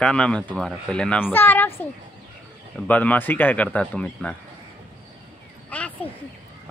क्या नाम है तुम्हारा? पहले नाम बता सौरभ सिंह। बदमाशी क्या करता है तुम इतना?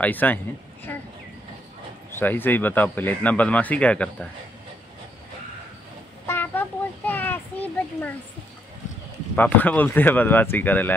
ऐसा ही। हाँ? सही सही बताओ पहले इतना बदमाशी क्या करता है? पापा बोलते हैं ऐसे बदमाशी। पापा बोलते हैं बदमाशी करेला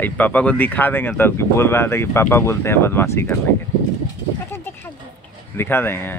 आई पापा को दिखा देंगे तब कि बोल रहा था कि पापा बोलते हैं बदमाशी करने के। अच्छा दिखा दीजिए दिखा देंगे?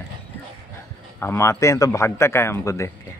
हम आते हैं तो भागता का है हमको देख के?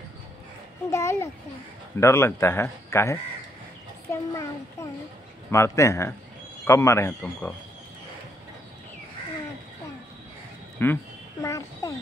डर लगता है? काहे मारते हैं। मारते हैं? कब मारे हैं तुमको? मारते हम्म?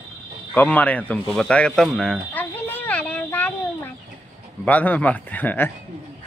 कब मारे हैं तुमको? बताएगा तब ना। अभी नहीं मारे हैं बाद में मारते हैं। बाद में मारते हैं?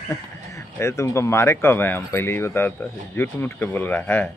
अरे तुमको मारे कब है? हम पहले ही बताओ तो। झूठ मूठ के बोल रहा है।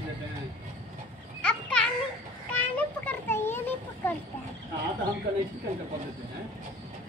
देते हैं।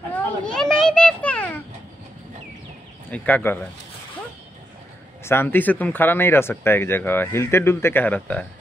अच्छा और लगता ये है। नहीं देता। ये क्या कर रहा है? शांति से तुम खड़ा नहीं रह सकता एक जगह। हिलते डुलते क्या रहता है।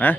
हैं?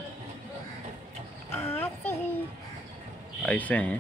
ऐसे ही?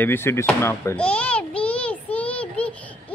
ए बी सी डी सुनाओ पहले। A B C D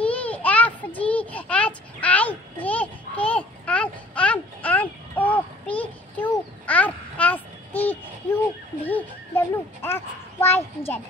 E F G H I J K L M N O P Q R S T U V W X Y Z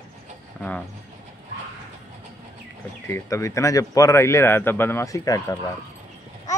हाँ। ठीक तब इतना जब पढ़ रही ले रहा है तब बदमाशी क्या कर रहा है?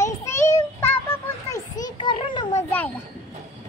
ऐसे ही पापा बोलते ऐसे ही करो ना मज़ा आएगा।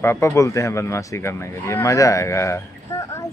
पापा बोलते हैं बदमाशी करने के लिए मज़ा आएगा। हाँ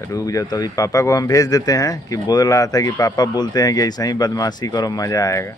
रुक जाओ तो अभी पापा को हम भेज देते हैं कि बोल रहा था कि पापा बोलते हैं कि ऐसा ही बदमाशी करो मज़ा आएगा।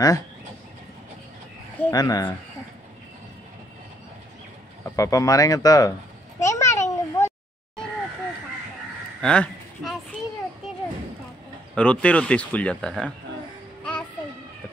हैं? है ना? अब पापा मारेंगे तो? नहीं मारेंगे बोल। रोते रोते हैं रोते रोते स्कूल जाता हैं।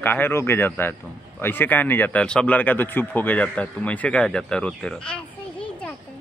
काहे रो के जाता है तुम? ऐसे काहे नहीं जाता? है सब लड़का तो चुप हो के जाता है। तुम ऐसे काहे जाता है रोते रोते? ऐसे जाते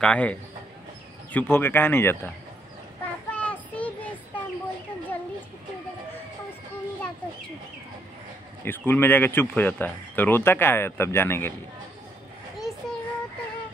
काहे? चुप हो के काहे नहीं जाता? स्कूल में जाकर चुप हो जाता है। जाके चुप हो जाता है? तो रोता का है तब जाने के लिए? इससे रोते हैं।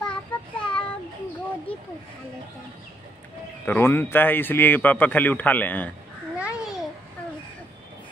पापा पैर गोदी पर उठा लेते हैं। तो रोता है इसलिए कि पापा खाली उठा ले हैं नहीं हम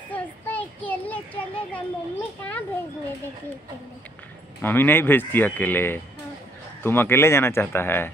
सोचते हैं अकेले चले जाए मम्मी कहाँ भेजने देती है अकेले मम्मी नहीं भेजती अकेले? हाँ तुम अकेले जाना चाहता है?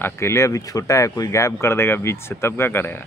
अकेले अभी छोटा है कोई गायब कर देगा बीच से तब क्या करेगा?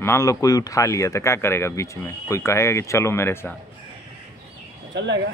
मान लो कोई उठा लिया तो क्या करेगा बीच में? कोई कहेगा कि चलो मेरे साथ। चल जाएगा।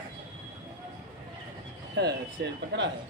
शेर पकड़ा है।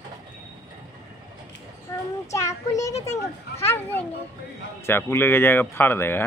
हम चाकू लेके जाएँगे फाड़ देंगे। चाकू लेके जाएगा फाड़ देगा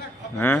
हाँ? हाँ,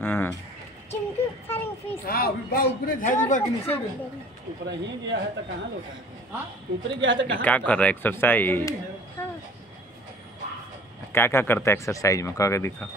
हाँ। हाँ ही है। तो कहाँ लौटा ऊपर गया तो क्या कर रहा है एक्सरसाइज हाँ। क्या क्या करता है एक्सरसाइज में? कह के दिखा।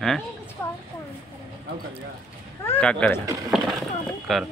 हैं कुछ और काम करेंगे है? अब करेगा हाँ, क्या अभी कर।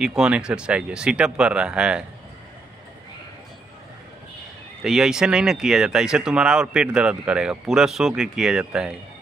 ये कौन एक्सरसाइज है? सीटअप कर रहा है। तो ये ऐसे नहीं ना किया जाता, ऐसे तुम्हारा और पेट दर्द करेगा, पूरा सो के किया जाता है।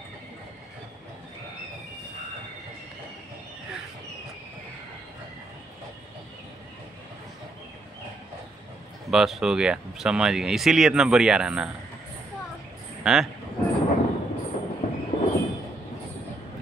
बस हो गया समझ गए इसीलिए इतना बढ़िया रहना। है?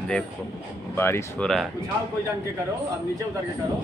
देखो बारिश हो रहा है। कोई के करो अब नीचे उतर के करो।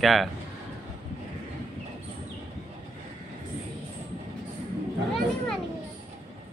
क्या?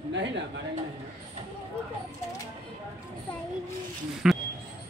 नहीं ना नहीं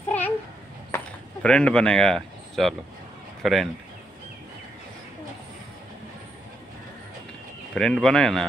फ्रेंड फ्रेंड बनेगा। चलो फ्रेंड फ्रेंड बने ना?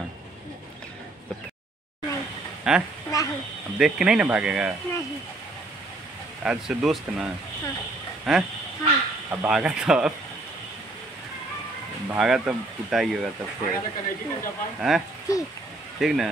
तो नहीं। अब देख के नहीं ना भागेगा? नहीं। आज से दोस्त ना? हाँ। हैं? हाँ। अब भागा तब भागा तब कुटाई होगा तब से। हैं? ठीक। ठीक ना?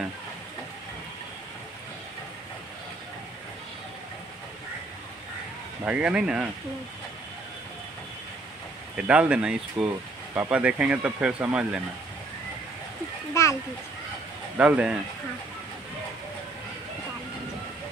भागेगा नहीं ना? नहीं। ये डाल देना इसको। पापा देखेंगे तो फिर समझ लेना। डाल डाल दें? हाँ।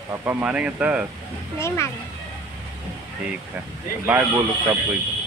पापा मारेंगे तो? नहीं मारेंगे। ठीक है। बाय बोलो सब कोई।